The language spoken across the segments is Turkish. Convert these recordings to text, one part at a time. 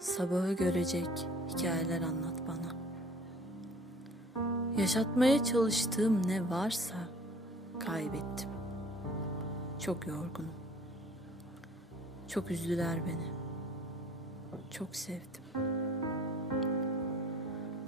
Sabahı görecek hikayeler anlat bana. Yaşatmaya çalıştığım ne varsa kaybettim. Çok yorgunum. Çok üzdüler beni. Çok sevdim.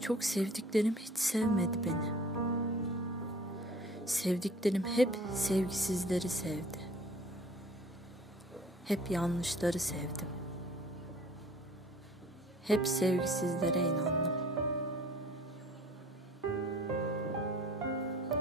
Çok sevdiklerim hiç sevmedi beni. Sevdiklerim hep sevgisizleri sevdi. Hep yanlışları sevdim. Hep sevgisizlere inandım.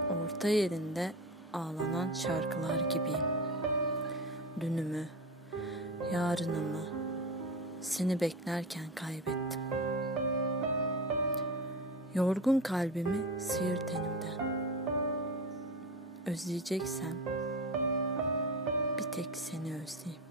Orta yerinde ağlanan şarkılar gibiyim. Dünümü, yarınımı, seni beklerken kaybettim. Yorgun kalbimi sıyır tenimden. Özleyeceksem bir tek seni özleyeyim.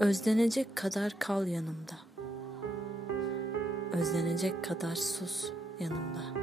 Özlenecek kadar kal yanımda. Özlenecek kadar sus yanımda.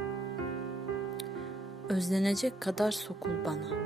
Özlenecek kadar sokul bana.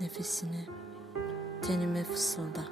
Nefesini tenime fısılda.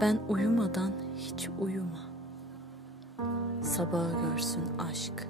Ben uyumadan hiç uyuma. Sabahı görsün aşk.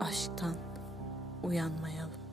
Aşktan uyanmayalım.